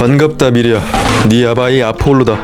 반갑다 미리야. 네 아바이 아폴로다.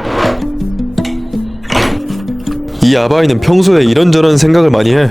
이 아바이는 평소에 이런저런 생각을 많이 해.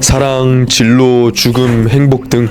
사랑, 진로, 죽음, 행복 등.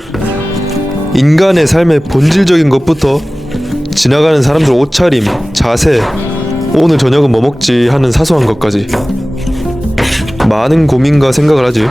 인간의 삶의 본질적인 것부터 지나가는 사람들 옷차림, 자세 오늘 저녁은 뭐 먹지 하는 사소한 것까지. 많은 고민과 생각을 하지.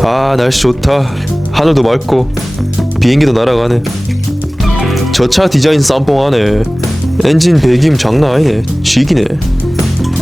아 날씨 좋다. 하늘도 맑고 비행기도 날아가네 저 차 디자인 쌈뽕하네 엔진 배기음 장난 아니네. 지기네.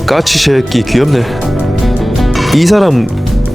까치 새끼 귀엽네. 이 사람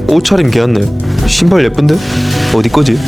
옷차림 개었네. 신발 예쁜데? 어디 거지?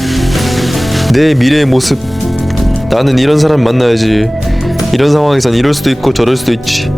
내 미래의 모습. 나는 이런 사람 만나야지. 이런 상황에선 이럴 수도 있고 저럴 수도 있지.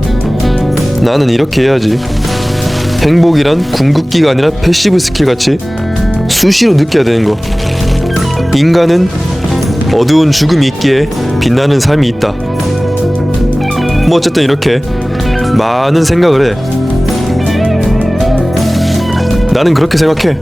나는 이렇게 해야지. 행복이란 궁극기가 아니라 패시브 스킬 같이 수시로 느껴야 되는 거. 인간은 어두운 죽음이 있기에 빛나는 삶이 있다. 뭐 어쨌든 이렇게 많은 생각을 해. 나는 그렇게 생각해.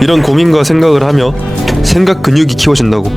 이런 고민과 생각을 하며 생각 근육이 키워진다고.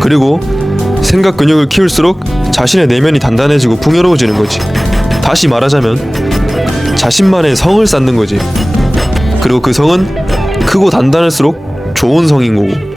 그리고 생각 근육을 키울수록 자신의 내면이 단단해지고 풍요로워지는 거지. 다시 말하자면 자신만의 성을 쌓는 거지. 그리고 그 성은 크고 단단할수록 좋은 성인 거고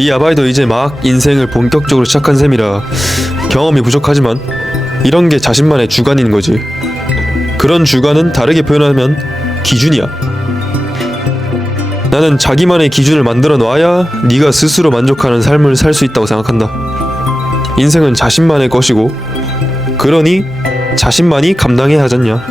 이 아바이도 이제 막 인생을 본격적으로 시작한 셈이라 경험이 부족하지만 이런 게 자신만의 주관인 거지. 그런 주관은 다르게 표현하면 기준이야. 나는 자기만의 기준을 만들어 놔야 네가 스스로 만족하는 삶을 살 수 있다고 생각한다. 인생은 자신만의 것이고 그러니 자신만이 감당해야 하잖냐.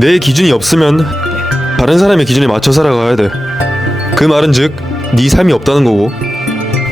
내 기준이 없으면 다른 사람의 기준에 맞춰 살아가야 돼. 그 말은 즉, 네 삶이 없다는 거고,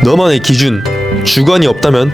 너만의 기준, 주관이 없다면,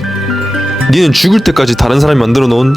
니는 죽을 때까지 다른 사람이 만들어 놓은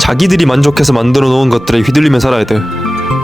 자기들이 만족해서 만들어 놓은 것들에 휘둘리며 살아야 돼.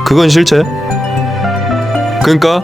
그건 실체. 그러니까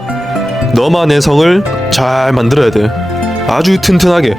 너만의 성을 잘 만들어야 돼. 아주 튼튼하게.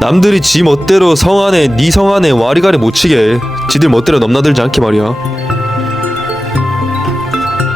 남들이 지 멋대로 성 안에 네 성 안에 와리가리 못 치게 지들 멋대로 넘나들지 않게 말이야.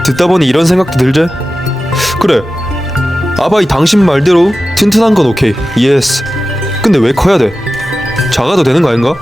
듣다 보니 이런 생각도 들지? 그래. 아바이 당신 말대로 튼튼한 건 오케이. 예스 근데 왜 커야 돼? 작아도 되는 거 아닌가?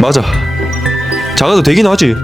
맞아. 작아도 되긴 하지.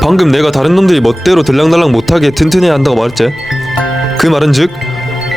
방금 내가 다른 놈들이 멋대로 들랑달랑 못하게 튼튼해야 한다고 말했지. 그 말은 즉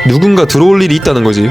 누군가 들어올 일이 있다는 거지.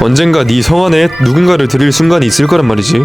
언젠가 네 성 안에 누군가를 들일 순간이 있을 거란 말이지.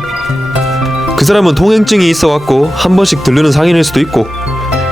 그 사람은 통행증이 있어갖고 한 번씩 들르는 상인일 수도 있고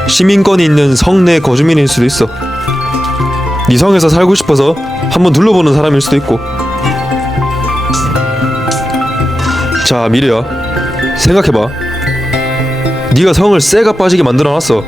시민권이 있는 성내 거주민일 수도 있어. 네 성에서 살고 싶어서 한번 둘러보는 사람일 수도 있고. 자, 미래야. 생각해봐. 네가 성을 쎄가 빠지게 만들어놨어.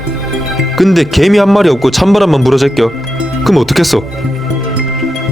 근데 개미 한 마리 없고 찬바람만 불어 제껴. 그럼 어떻겠어?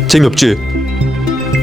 재미없지?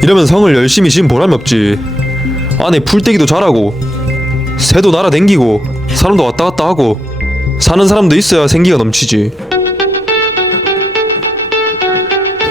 이러면 성을 열심히 지은 보람이 없지. 안에 풀떼기도 자라고, 새도 날아댕기고, 사람도 왔다 갔다 하고, 사는 사람도 있어야 생기가 넘치지.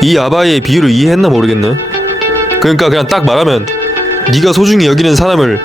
이 아바이의 비유를 이해했나 모르겠네. 그러니까 그냥 딱 말하면 네가 소중히 여기는 사람을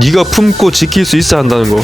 네가 품고 지킬 수 있어야 한다는 거.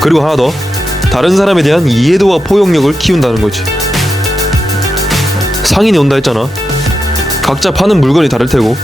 그리고 하나 더. 다른 사람에 대한 이해도와 포용력을 키운다는 거지. 상인이 온다 했잖아. 각자 파는 물건이 다를 테고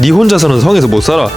네 혼자서는 성에서 못 살아.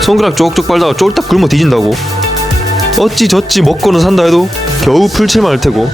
손가락 쪽쪽 빨다가 쫄딱 굶어 뒤진다고. 어찌 저찌 먹고는 산다 해도 겨우 풀칠만 할 테고.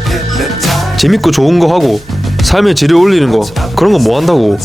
재밌고 좋은 거 하고 삶의 질을 올리는 거 그런 건 뭐 한다고.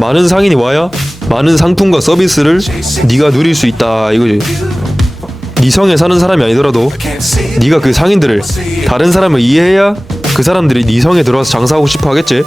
많은 상인이 와야 많은 상품과 서비스를 네가 누릴 수 있다 이거지. 네 성에 사는 사람이 아니더라도 네가 그 상인들을 다른 사람을 이해해야 그 사람들이 네 성에 들어와서 장사하고 싶어 하겠지.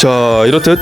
자 이렇듯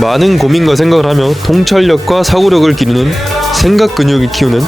많은 고민과 생각을 하며 통찰력과 사고력을 기르는 생각 근육을 키우는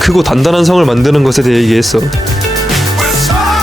크고 단단한 성을 만드는 것에 대해 얘기했어.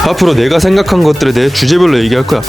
앞으로 내가 생각한 것들에 대해 주제별로 얘기할 거야.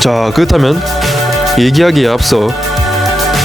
자, 그렇다면 얘기하기에 앞서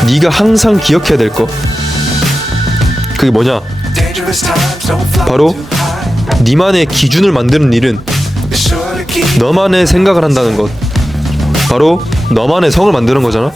네가 항상 기억해야 될 거. 그게 뭐냐? 바로 네만의 기준을 만드는 일은 너만의 생각을 한다는 것. 바로 너만의 성을 만드는 거잖아.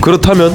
그렇다면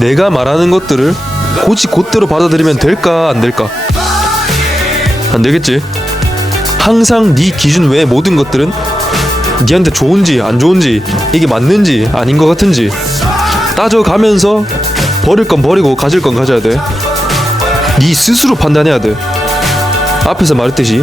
내가 말하는 것들을 곧이 곧대로 받아들이면 될까 안 될까? 안 되겠지. 항상 네 기준 외의 모든 것들은 니한테 좋은지 안 좋은지 이게 맞는지 아닌 것 같은지 따져가면서 버릴 건 버리고 가질 건 가져야 돼. 네 스스로 판단해야 돼. 앞에서 말했듯이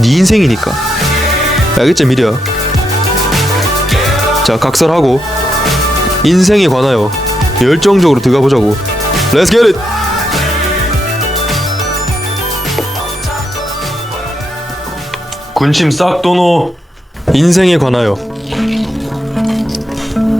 네 인생이니까. 알겠지 미리야? 자 각설하고 인생에 관하여 열정적으로 들어가 보자고. Let's get it. 군침 싹 도노. 인생에 관하여.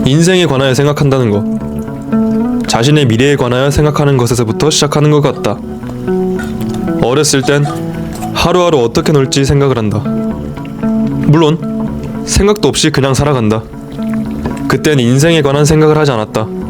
인생에 관하여 생각한다는 것 자신의 미래에 관하여 생각하는 것에서부터 시작하는 것 같다. 어렸을 땐 하루하루 어떻게 놀지 생각을 한다. 물론 생각도 없이 그냥 살아간다. 그땐 인생에 관한 생각을 하지 않았다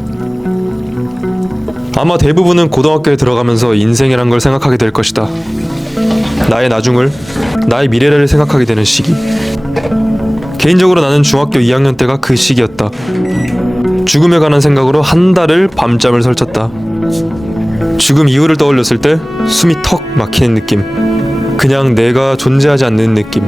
아마 대부분은 고등학교에 들어가면서 인생이란 걸 생각하게 될 것이다 나의 나중을 나의 미래를 생각하게 되는 시기 개인적으로 나는 중학교 2학년 때가 그 시기였다. 죽음에 관한 생각으로 한 달을 밤잠을 설쳤다. 죽음 이후를 떠올렸을 때 숨이 턱 막히는 느낌. 그냥 내가 존재하지 않는 느낌.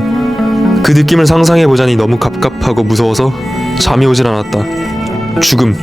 그 느낌을 상상해 보자니 너무 갑갑하고 무서워서 잠이 오질 않았다. 죽음.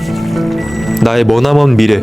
나의 머나먼 미래.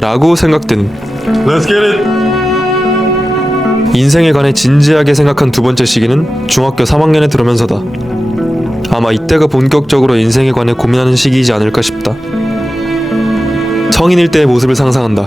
라고 생각되는 Let's get it 인생에 관해 진지하게 생각한 두 번째 시기는 중학교 3학년에 들어면서다. 아마 이때가 본격적으로 인생에 관해 고민하는 시기이지 않을까 싶다. 성인일 때의 모습을 상상한다.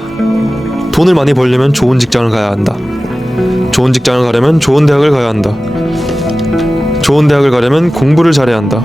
돈을 많이 벌려면 좋은 직장을 가야 한다. 좋은 직장을 가려면 좋은 대학을 가야 한다. 좋은 대학을 가려면 공부를 잘해야 한다.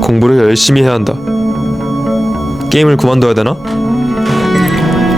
공부를 열심히 해야 한다. 게임을 그만둬야 되나?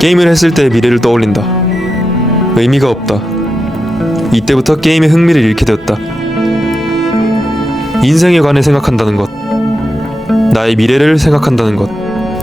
게임을 했을 때의 미래를 떠올린다. 의미가 없다. 이때부터 게임에 흥미를 잃게 되었다. 인생에 관해 생각한다는 것, 나의 미래를 생각한다는 것,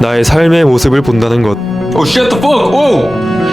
나의 삶의 모습을 본다는 것, Oh shut the fuck Whoa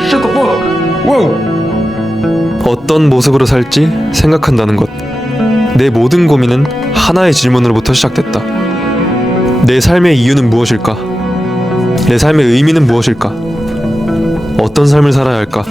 Shut the fuck Whoa 어떤 모습으로 살지 생각한다는 것. 내 모든 고민은 하나의 질문으로부터 시작됐다. 내 삶의 이유는 무엇일까? 내 삶의 의미는 무엇일까? 어떤 삶을 살아야 할까?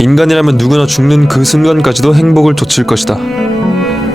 인간이라면 누구나 죽는 그 순간까지도 행복을 좇을 것이다.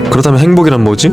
그렇다면 행복이란 뭐지?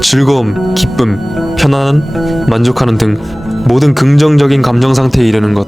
즐거움, 기쁨, 편안, 만족하는 등 모든 긍정적인 감정 상태에 이르는 것.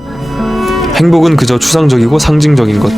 행복은 그저 추상적이고 상징적인 것.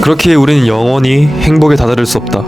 그렇기에 우리는 영원히 행복에 다다를 수 없다.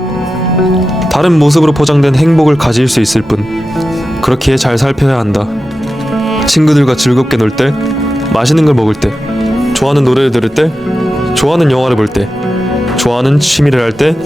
다른 모습으로 포장된 행복을 가질 수 있을 뿐. 그렇기에 잘 살펴야 한다. 친구들과 즐겁게 놀 때, 맛있는 걸 먹을 때, 좋아하는 노래를 들을 때, 좋아하는 영화를 볼 때, 좋아하는 취미를 할 때,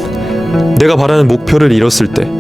내가 바라는 목표를 이뤘을 때,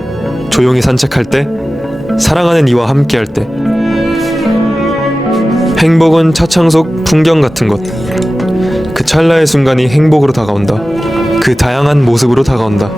조용히 산책할 때, 사랑하는 이와 함께 할 때. 행복은 차창 속 풍경 같은 것. 그 찰나의 순간이 행복으로 다가온다. 그 다양한 모습으로 다가온다.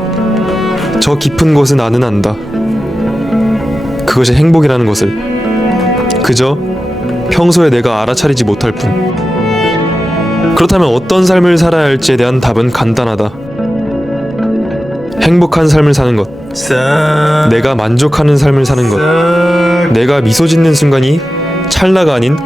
저 깊은 곳은 나는 안다. 그것이 행복이라는 것을. 그저 평소에 내가 알아차리지 못할 뿐. 그렇다면 어떤 삶을 살아야 할지에 대한 답은 간단하다. 행복한 삶을 사는 것. 싹 내가 만족하는 삶을 사는 것. 싹 내가 미소 짓는 순간이 찰나가 아닌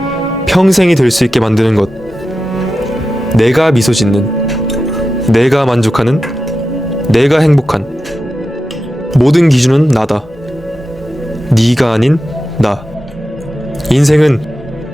평생이 될 수 있게 만드는 것. 내가 미소 짓는, 내가 만족하는, 내가 행복한. 모든 기준은 나다. 네가 아닌 나. 인생은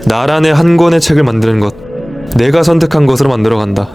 나란의 한 권의 책을 만드는 것. 내가 선택한 것으로 만들어간다.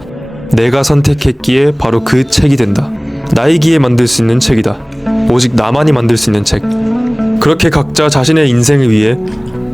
내가 선택했기에 바로 그 책이 된다. 나이기에 만들 수 있는 책이다. 오직 나만이 만들 수 있는 책. 그렇게 각자 자신의 인생을 위해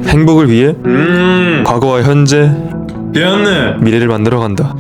행복을 위해 음 과거와 현재 배웠네 미래를 만들어간다.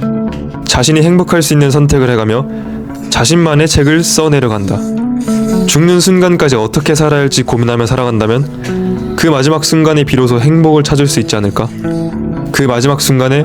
자신이 행복할 수 있는 선택을 해가며 자신만의 책을 써내려간다. 죽는 순간까지 어떻게 살아야 할지 고민하며 살아간다면 그 마지막 순간에 비로소 행복을 찾을 수 있지 않을까? 그 마지막 순간에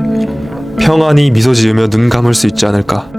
평안히 미소 지으며 눈 감을 수 있지 않을까?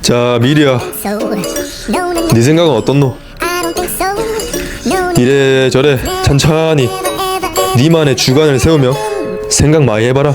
자 미리야, 네 생각은 어떻노? 이래저래 천천히 니만의 주관을 세우며 생각 많이 해봐라.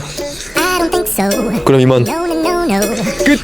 그럼 이만. 끝.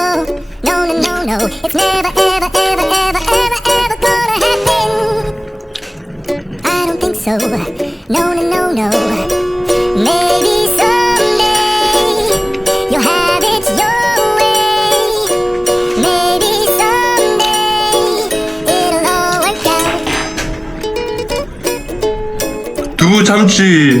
두부 참치.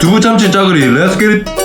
두부 참치 짜글이 렛츠 겟